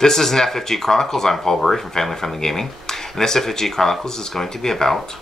This is an FFG Chronicles. I'm Paul Bury from Family Friendly Gaming. And this FFG Chronicles is going to be about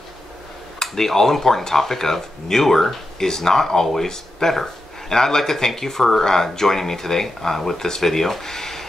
the all important topic of newer is not always better. And I'd like to thank you for uh, joining me today uh, with this video.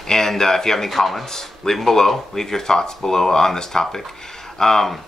And uh, if you have any comments, leave them below. Leave your thoughts below on this topic. Um,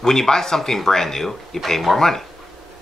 when you buy something brand new, you pay more money.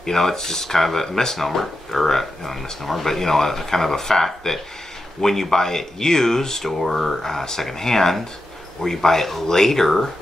You know, it's just kind of a misnomer, or a, you know, a misnomer, but you know, a, a, kind of a fact that when you buy it used or uh, secondhand, or you buy it later,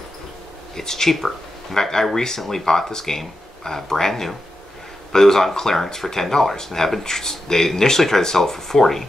it's cheaper. In fact, I recently bought this game uh, brand new, but it was on clearance for ten dollars. Had been they initially tried to sell it for forty,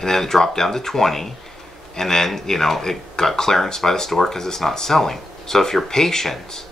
and then it dropped down to twenty, and then you know it got clearance by the store because it's not selling. So if you're patient,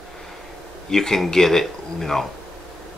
you can get it, you know,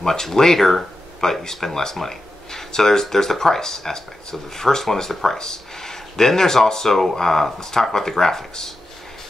much later, but you spend less money. So there's there's the price aspect. So the first one is the price. Then there's also uh, let's talk about the graphics.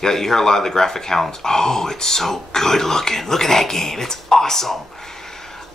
Yeah, you hear a lot of the graphic hounds. Oh, it's so good looking. Look at that game. It's awesome.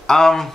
Um,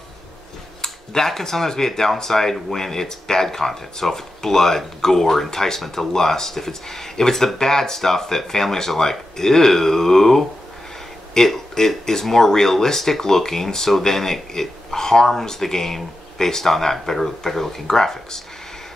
that can sometimes be a downside when it's bad content. So if it's blood, gore, enticement to lust, if it's if it's the bad stuff that families are like, ew, it it is more realistic looking, so then it, it harms the game based on that better better looking graphics.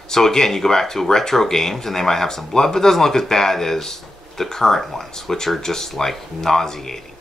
So again, you go back to retro games and they might have some blood, but it doesn't look as bad as the current ones, which are just like nauseating.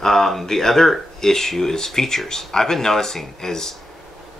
Um, the other issue is features. I've been noticing as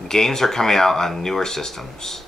games are coming out on newer systems,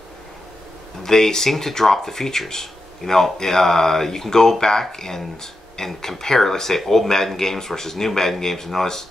they seem to drop the features. You know, uh, you can go back and and compare, let's say, old Madden games versus new Madden games, and notice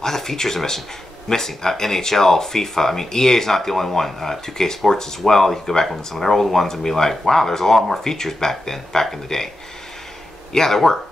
a lot of features are missing. Missing uh, NHL, FIFA. I mean, EA is not the only one. Uh, 2K Sports as well. You can go back and look at some of their old ones and be like, wow, there's a lot more features back then, back in the day. Yeah, there were.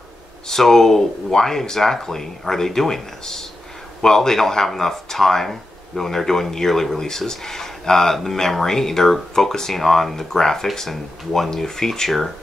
So why exactly are they doing this? Well, they don't have enough time when they're doing yearly releases. Uh, the memory, they're focusing on the graphics and one new feature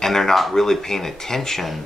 and they're not really paying attention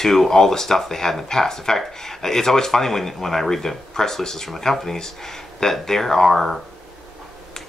to all the stuff they had in the past. In fact, it's always funny when, when I read the press releases from the companies that there are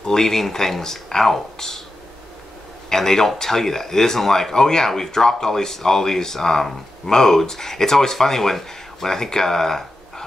leaving things out and they don't tell you that. It isn't like, oh yeah, we've dropped all these all these um, modes. It's always funny when when I think uh,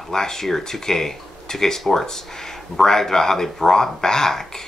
last year 2K 2K Sports bragged about how they brought back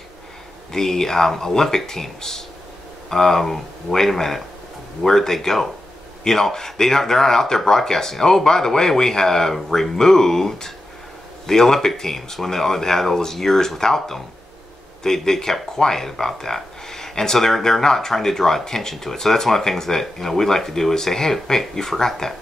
the um, Olympic teams. Um, wait a minute, where'd they go? You know, they don't, they're not out there broadcasting. Oh, by the way, we have removed the Olympic teams when they had all those years without them. They, they kept quiet about that. And so they're, they're not trying to draw attention to it. So that's one of the things that, you know, we like to do is say, hey, wait, you forgot that.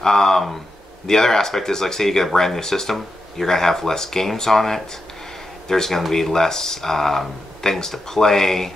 Um, the other aspect is like, say you get a brand new system, you're going to have less games on it. There's going to be less um, things to play.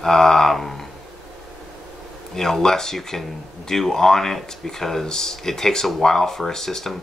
Um, you know less you can do on it because it takes a while for a system.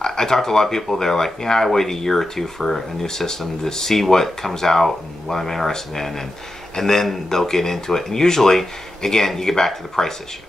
I, I talked to a lot of people they're like yeah I wait a year or two for a new system to see what comes out and what I'm interested in and and then they'll get into it. And usually again you get back to the price issue.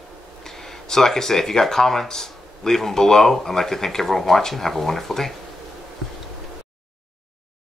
So like I said if you got comments leave them below. I'd like to thank everyone watching. Have a wonderful day